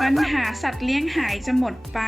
ปัญหาสัตว์เลี้ยงหายจะหมดไป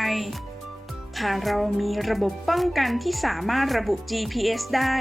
ถ้าเรามีระบบป้องกันที่สามารถระบุ GPS ได้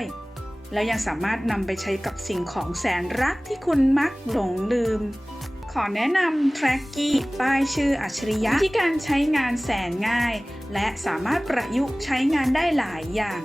แล้วยังสามารถนำไปใช้กับสิ่งของแสนรักที่คุณมักหลงลืม ขอแนะนำ t r a c k y ป้ายชื่ออัจฉริยะที่การใช้งานแสนง่าย และสามารถประยุกต์ใช้งานได้หลายอย่าง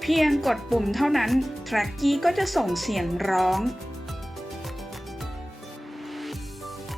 เพียงกดปุ่มเท่านั้น t r a c k y ก็จะส่งเสียงร้อง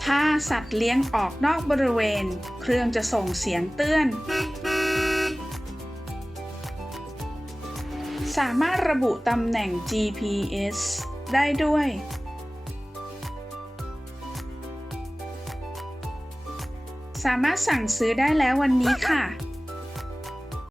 ถ้าสัตว์เลี้ยงออกนอกบริเวณ เครื่องจะส่งเสียงเตือน สามารถระบุตำแหน่ง GPS ได้ด้วย สามารถสั่งซื้อได้แล้ววันนี้ค่ะ